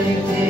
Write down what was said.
Falling